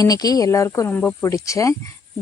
இன்றைக்கி எல்லாருக்கும் ரொம்ப பிடிச்ச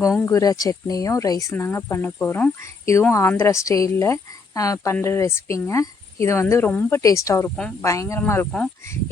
கோங்கூரா சட்னியும் ரைஸ் தாங்க பண்ண போகிறோம் இதுவும் ஆந்திரா ஸ்டைலில் பண்ணுற ரெசிபிங்க. இது வந்து ரொம்ப டேஸ்ட்டாக இருக்கும் பயங்கரமாக இருக்கும்.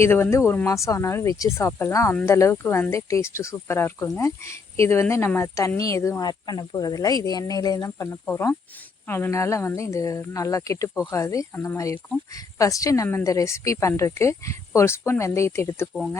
இது வந்து ஒரு மாதம் ஆனாலும் வச்சு சாப்பிட்லாம். அந்தளவுக்கு வந்து டேஸ்ட்டு சூப்பராக இருக்குங்க. இது வந்து நம்ம தண்ணி எதுவும் ஆட் பண்ண போகிறதில்ல இது எண்ணெயிலே தான் பண்ண போகிறோம் அதனால் வந்து இது நல்லா கெட்டு போகாது அந்த மாதிரி இருக்கும். ஃபஸ்ட்டு நம்ம இந்த ரெசிபி பண்ணுறதுக்கு ஒரு ஸ்பூன் வெந்தயத்தை எடுத்துக்கோங்க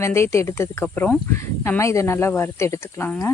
வெந்தயத்தை எடுத்ததுக்கப்புறம் நம்ம இதை நல்லா வறுத்து எடுத்துக்கலாங்க.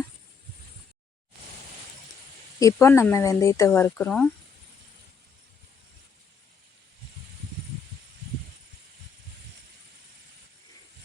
இப்போ நம்ம வெந்தயத்தை வறுக்கிறோம்.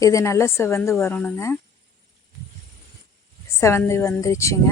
இது நல்லா செவந்து வரணுங்க. செவந்து வந்துருச்சுங்க.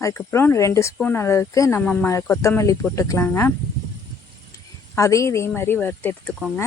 அதுக்கப்புறம் ரெண்டு ஸ்பூன் அளவுக்கு நம்ம ம கொத்தமல்லி போட்டுக்கலாங்க. அதையும் இதே மாதிரி வறுத்து எடுத்துக்கோங்க.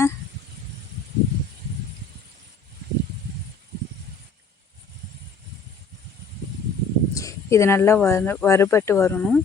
இது நல்லா வறு வறுபட்டு வரணும்.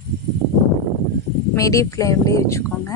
மீடியம் ஃப்ளேம்லேயே வச்சுக்கோங்க.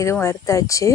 இதுவும் வறுத்தாச்சு.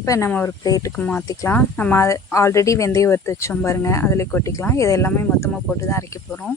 இப்போ நம்ம ஒரு பிளேட்டுக்கு மாற்றிக்கலாம் நம்ம ஆல்ரெடி வெந்தயம் வறுத்து வச்சோம் பாருங்கள் அதில் கொட்டிக்கலாம். இது எல்லாமே மொத்தமாக போட்டு தான் அரைக்க போகிறோம்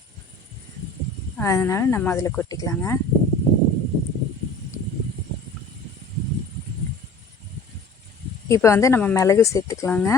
அதனால் நம்ம அதில் கொட்டிக்கலாங்க. இப்போ வந்து நம்ம மிளகு சேர்த்துக்கலாங்க.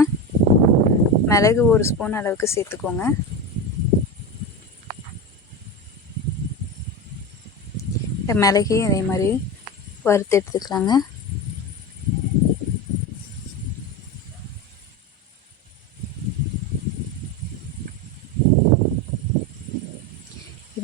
மிளகு ஒரு ஸ்பூன் அளவுக்கு சேர்த்துக்கோங்க. இந்த மிளகையும் இதே மாதிரி வறுத்து எடுத்துக்கலாங்க.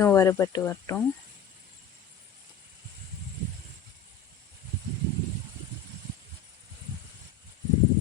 இதுவும் வறுபட்டு வரட்டும்.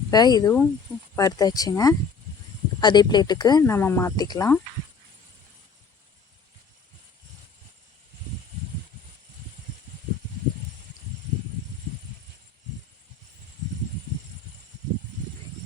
இப்போ இதுவும் வறுத்தாச்சுங்க. அதே பிளேட்டுக்கு நம்ம மாற்றிக்கலாம்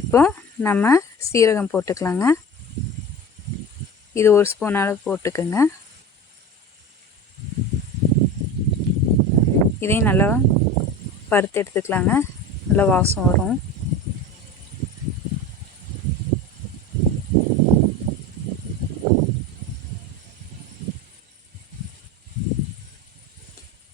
இப்போ நம்ம சீரகம் போட்டுக்கலாங்க. இது ஒரு ஸ்பூன் அளவு போட்டுக்கோங்க. இதையும் நல்லா பருத்து எடுத்துக்கலாங்க. நல்லா வாசம் வரும்.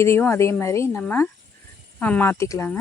இதையும் அதே மாதிரி நம்ம மாற்றிக்கலாங்க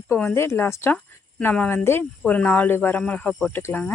இப்போ வந்து லாஸ்ட்டாக நம்ம வந்து ஒரு நாலு வரமிளகா போட்டுக்கலாங்க.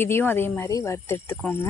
இதையும் அதே மாதிரி வறுத்து எடுத்துக்கோங்க.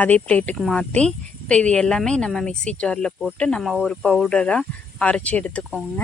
அதே பிளேட்டுக்கு மாற்றி இப்போ இது எல்லாமே நம்ம மிக்சி ஜாரில் போட்டு நம்ம ஒரு பவுடராக அரைச்சி எடுத்துக்கோங்க.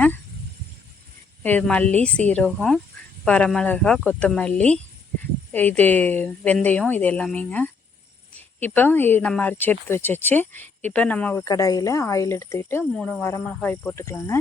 மல்லி சீரகம் வரமிளகா கொத்தமல்லி. இது வெந்தயம் இது எல்லாமேங்க. இப்போ நம்ம அரைச்சி எடுத்து வச்சாச்சு. இப்போ நம்ம கடாயில் ஆயில் எடுத்துக்கிட்டு மூணு வரமிளகாய் போட்டுக்கலாங்க.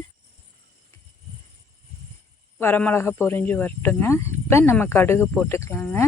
வரமிளகா பொரிஞ்சு வரட்டுங்க. இப்போ நம்ம கடுகு போட்டுக்கலாங்க.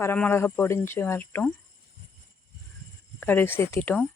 வரமிளகா பொடிஞ்சு வரட்டும். கடுகு சேர்த்திட்டோம்.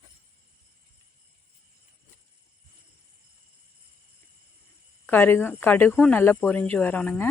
கருகு கடுகும் நல்லா பொரிஞ்சு வரணுங்க.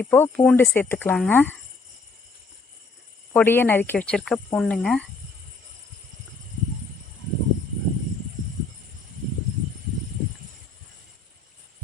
இப்போது பூண்டு சேர்த்துக்கலாங்க. பொடியை நறுக்கி வச்சுருக்க பூண்டுங்க.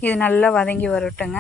இது நல்லா வதங்கி வரட்டுங்க.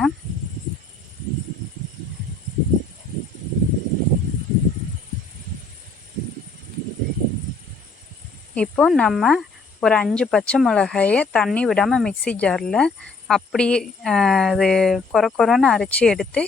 இப்போ நம்ம ஒரு அஞ்சு பச்சை மிளகாயை தண்ணி விடாமல் மிக்சி ஜாரில் அப்படியே இது குறை குறைன்னு அரைச்சி எடுத்து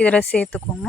இதில் சேர்த்துக்கோங்க.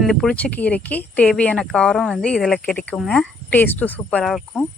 இந்த புளிச்ச கீரைக்கு தேவையான காரம் வந்து இதில் கிடைக்குங்க. டேஸ்ட்டும் சூப்பராக இருக்கும்.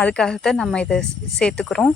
அதுக்காகத்தான் நம்ம இதை சேர்த்துக்கிறோம்.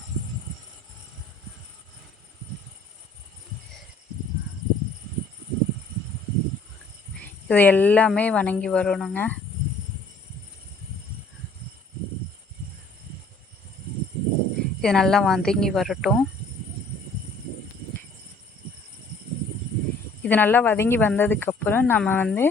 இது எல்லாமே வணங்கி வரணுங்க. இது நல்லா வதங்கி வரட்டும். இது நல்லா வதங்கி வந்ததுக்கப்புறம் நம்ம வந்து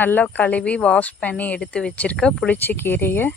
நல்லா கழுவி வாஷ் பண்ணி எடுத்து வச்சுருக்க புளிச்ச கீரையை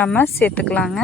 நம்ம சேர்த்துக்கலாங்க.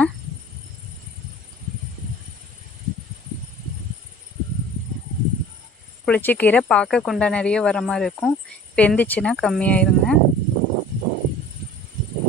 புளிச்சக்கீரை பார்க்க குண்டா நிறைய வர மாதிரி இருக்கும். வெந்துச்சுன்னா கம்மியாயிருங்க.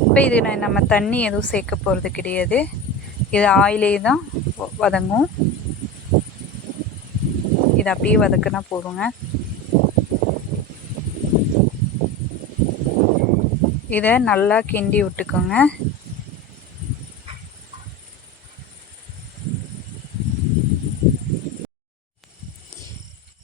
இப்போ இது நம்ம தண்ணி எதுவும் சேர்க்க போகிறது கிடையாது. இது ஆயிலே தான் வதங்கும். இது அப்படியே வதக்குனா போதுங்க. இதை நல்லா கிண்டி விட்டுக்கோங்க.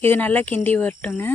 இது நல்லா கிண்டி வரட்டுங்க.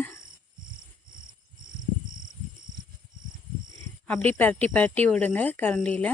அப்படி பரட்டி பரட்டி விடுங்க கரண்டியில்.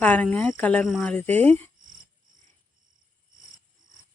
பாருங்கள் கலர் மாறுது.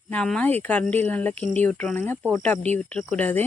நாம் கரண்டியில் நல்லா கிண்டி விட்ருணுங்க போட்டு அப்படியே விட்டுறக்கூடாது.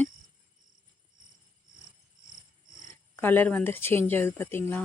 கலர் வந்து சேஞ்ச் ஆகுது பார்த்தீங்களா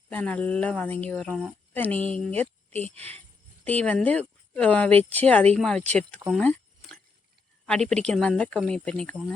இப்போ நல்லா வதங்கி வரணும். இப்போ நீங்கள் தீ தீ வந்து வச்சு அதிகமாக வச்சு எடுத்துக்கோங்க. அடி பிடிக்கிற மாதிரி இருந்தால் கம்மி பண்ணிக்கோங்க.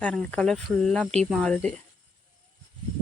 பாருங்கள் கலர் ஃபுல்லாக அப்படி மாறுது.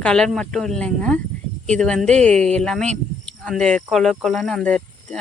கலர் மட்டும் இல்லைங்க. இது வந்து எல்லாமே அந்த கொல கொலன்னு அந்த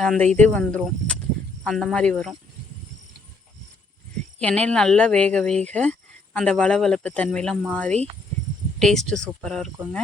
அந்த இது வந்துடும் அந்த மாதிரி வரும். எண்ணெயில் நல்லா வேக வேக அந்த வளவளப்பு தன்மையெல்லாம் மாறி டேஸ்ட்டு சூப்பராக இருக்குங்க.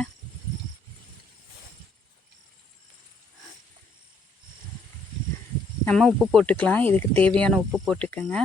நம்ம உப்பு போட்டுக்கலாம். இதுக்கு தேவையான உப்பு போட்டுக்கோங்க.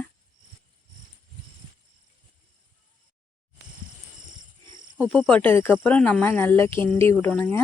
உப்பு போட்டதுக்கப்புறம் நம்ம நல்லா கிண்டி விடணுங்க.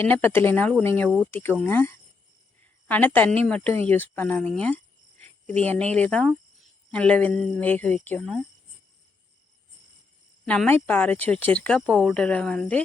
எண்ணெய் பத்தலைனாலும் நீங்கள் ஊற்றிக்கோங்க ஆனால் தண்ணி மட்டும் யூஸ் பண்ணாதீங்க. இது எண்ணெயிலே தான் நல்லா வெந் வேக வைக்கணும். நம்ம இப்போ அரைச்சி வச்சுருக்க பவுடரை வந்து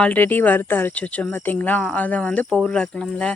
ஆல்ரெடி வறுத்து அரைச்சி வச்சோம் பார்த்திங்களா அதை வந்து பவுடர் ஆக்கலாம்ல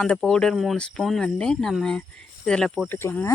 அந்த பவுடர் மூணு ஸ்பூன் வந்து நம்ம இதில் போட்டுக்கலாங்க.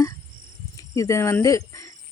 இது வந்து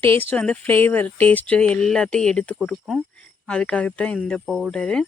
டேஸ்ட் வந்து ஃப்ளேவர் டேஸ்ட்டு எல்லாத்தையும் எடுத்து கொடுக்கும். அதுக்காகத்தான் இந்த பவுடரு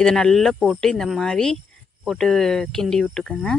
இதை நல்லா போட்டு இந்த மாதிரி போட்டு கிண்டி விட்டுக்கோங்க.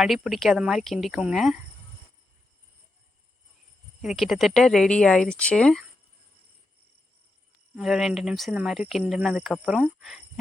அடி பிடிக்காத மாதிரி கிண்டிக்கோங்க. இது கிட்டத்தட்ட ரெடி ஆயிடுச்சு ரெண்டு நிமிஷம் இந்த மாதிரி கிண்டினதுக்கப்புறம்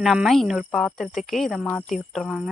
நம்ம இன்னொரு பாத்திரத்துக்கு இதை மாற்றி விட்டுருவாங்க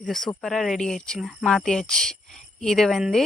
இது சூப்பராக ரெடி ஆயிடுச்சுங்க. மாற்றியாச்சு இது வந்து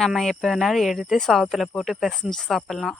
நம்ம எப்போ வேணாலும் எடுத்து சாதத்தில் போட்டு பிசைஞ்சு சாப்பிட்லாம்.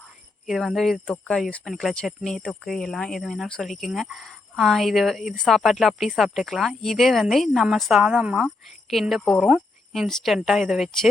இது வந்து இது தொக்கா யூஸ் பண்ணிக்கலாம். சட்னி தொக்கு எல்லாம் எது வேணாலும் சொல்லிக்கோங்க. இது இது சாப்பாட்டில் அப்படியே சாப்பிட்டுக்கலாம். இதே வந்து நம்ம சாதமாக கிண்ட போகிறோம் இன்ஸ்டண்ட்டாக இதை வச்சு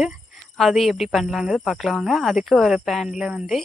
அது எப்படி பண்ணலாங்கிறது பார்க்கலாங்க அதுக்கு ஒரு பேனில் வந்து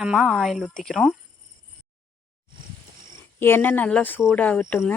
நம்ம ஆயில் ஊற்றிக்கிறோம் எண்ணெய் நல்லா சூடாகட்டுங்க.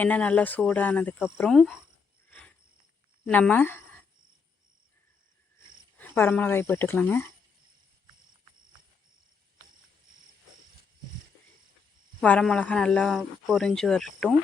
எண்ணெய் நல்லா சூடானதுக்கப்புறம் நம்ம வரமிளகாய் போட்டுக்கலாங்க. வரமிளகா நல்லா பொரிஞ்சு வரட்டும்.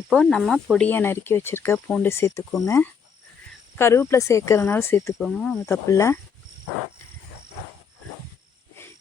இப்போது நம்ம பொடியை நறுக்கி வச்சுருக்க பூண்டு சேர்த்துக்கோங்க. கருவேப்பிலை சேர்க்கறதுனால சேர்த்துக்கோங்க அந்த தப்பில்ல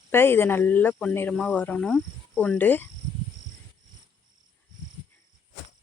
இப்போ இது நல்லா பொன்னிறமாக வரணும். பூண்டு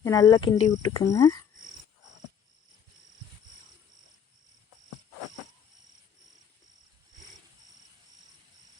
இது நல்லா கிண்டி விட்டுக்குங்க.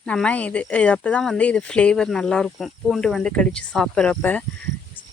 நம்ம இது அப்போ தான் வந்து இது ஃப்ளேவர் நல்லாயிருக்கும் பூண்டு வந்து கடித்து சாப்பிட்றப்ப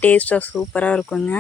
டேஸ்ட்டாக சூப்பராக இருக்குங்க.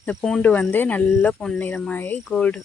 இந்த பூண்டு வந்து நல்லா பொன்னிறமாகி கோல்டு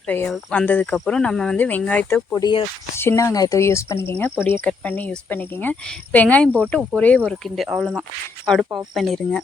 ஃப்ரை வந்ததுக்கப்புறம் நம்ம வந்து வெங்காயத்தை பொடியை சின்ன வெங்காயத்தை யூஸ் பண்ணிக்கோங்க. பொடியை கட் பண்ணி யூஸ் பண்ணிக்கோங்க. வெங்காயம் போட்டு ஒரே ஒரு கிண்டு அவ்வளோதான் அடுப்பு ஆஃப் பண்ணிடுங்க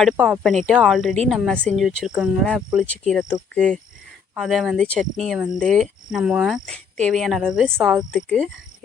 அடுப்பை ஆஃப் பண்ணிவிட்டு ஆல்ரெடி நம்ம செஞ்சு வச்சுருக்கோங்கள புளிச்சக்கீரை தொக்கு. அதை வந்து சட்னியை வந்து நம்ம தேவையான அளவு சாதத்துக்கு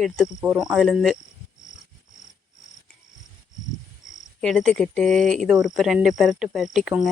எடுத்துக்க போகிறோம் அதுலேருந்து. எடுத்துக்கிட்டு இதை ஒரு ரெண்டு பெரட்டு பெரட்டிக்கோங்க.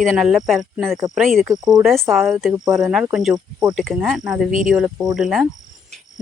இதை நல்லா பெரட்டினதுக்கப்புறம் இதுக்கு கூட சாதத்துக்கு போகிறதுனால கொஞ்சம் உப்பு போட்டுக்கோங்க. நான் அது வீடியோவில் போடல.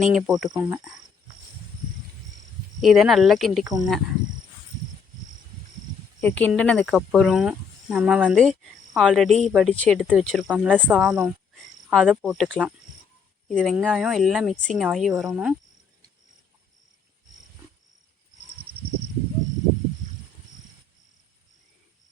நீங்கள் போட்டுக்கோங்க. இதை நல்லா கிண்டிக்கோங்க. இது கிண்டினதுக்கப்புறம் நம்ம வந்து ஆல்ரெடி வடித்து எடுத்து வச்சுருப்போம்ல சாதம். அதை போட்டுக்கலாம். இது வெங்காயம் எல்லாம் மிக்சிங் ஆகி வரணும்.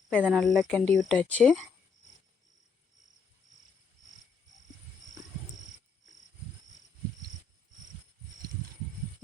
இப்போ இதை நல்லா கிண்டி விட்டாச்சு.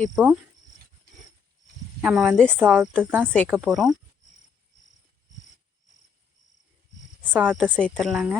இப்போது நம்ம வந்து சாதத்தை தான் சேர்க்க போகிறோம் சாத்தை சேர்த்துடலாங்க.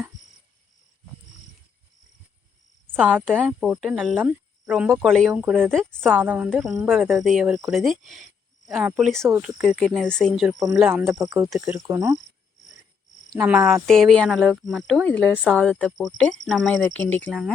சாதத்தை போட்டு நல்லா ரொம்ப குலையவும் கூடாது. சாதம் வந்து ரொம்ப வித விதையாக இருக்கக்கூடாது புளி செஞ்சுருப்போம்ல அந்த பக்குவத்துக்கு இருக்கணும். நம்ம தேவையான அளவுக்கு மட்டும் இதில் சாதத்தை போட்டு நம்ம இதை கிண்டிக்கலாங்க.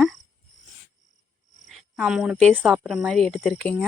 நான் மூணு பேர் சாப்பிட்ற மாதிரி எடுத்திருக்கேங்க.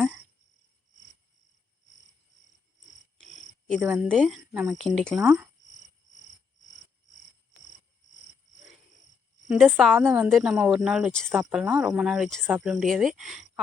இது வந்து நம்ம கிண்டிக்கலாம். இந்த சாதம் வந்து நம்ம ஒரு நாள் வச்சு சாப்பிட்லாம். ரொம்ப நாள் வச்சு சாப்பிட முடியாது.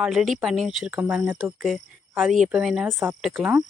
ஆல்ரெடி பண்ணி வச்சுருக்கோம் பாருங்கள் தொக்கு. அது எப்போ வேணாலும் சாப்பிட்டுக்கலாம்.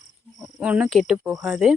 ஒன்றும் கெட்டு போகாது.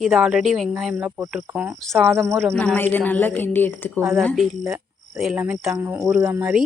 இது ஆல்ரெடி வெங்காயம்லாம் போட்டிருக்கோம். சாதமும் ரொம்ப நம்ம இதை நல்லா கிண்டி எடுத்துக்குவோம். அது அப்படி இல்லை. அது எல்லாமே தாங்கும். ஊறுகாய் மாதிரி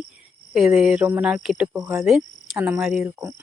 இது ரொம்ப நாள் கெட்டு போகாது. அந்த மாதிரி இருக்கும்.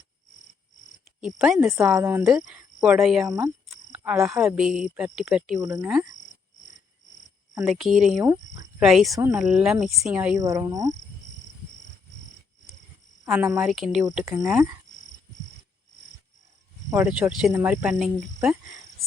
இப்போ இந்த சாதம் வந்து உடையாமல் அழகாக அப்படி பரட்டி பரட்டி விடுங்க. அந்த கீரையும் ரைஸும் நல்லா மிக்சிங் ஆகி வரணும். அந்த மாதிரி கிண்டி விட்டுக்குங்க. உடச்சி உடச்சி இந்த மாதிரி பண்ணிங்கப்போ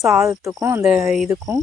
சாதத்துக்கும் அந்த இதுக்கும்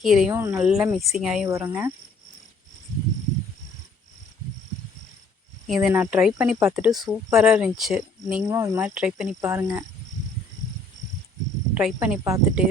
கீரையும் நல்லா மிக்சிங் ஆகி வருங்க. இதை நான் ட்ரை பண்ணி பார்த்துட்டு சூப்பராக இருந்துச்சு. நீங்களும் அது மாதிரி ட்ரை பண்ணி பாருங்கள் ட்ரை பண்ணி பார்த்துட்டு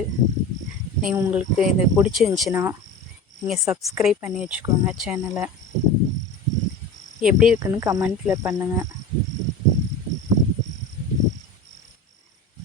நீங்கள் உங்களுக்கு இது பிடிச்சிருந்துச்சின்னா நீங்கள் சப்ஸ்கிரைப் பண்ணி வச்சுக்கோங்க சேனலை எப்படி இருக்குன்னு கமெண்ட்டில் பண்ணுங்கள்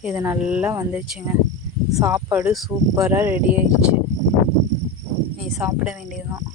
இது நல்லா வந்துருச்சுங்க. சாப்பாடு சூப்பராக ரெடி ஆயிடுச்சு. நீ சாப்பிட வேண்டியதுதான்.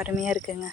அருமையாக இருக்குங்க.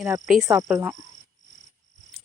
இதை அப்படியே சாப்பிட்லாம்.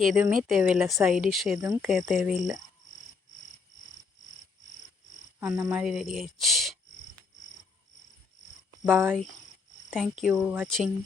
எதுவுமே தேவையில்லை. சைடிஷ் எதுவும் கே தேவையில்லை. அந்த மாதிரி ரெடி ஆயிடுச்சு. Bye. Thank you watching.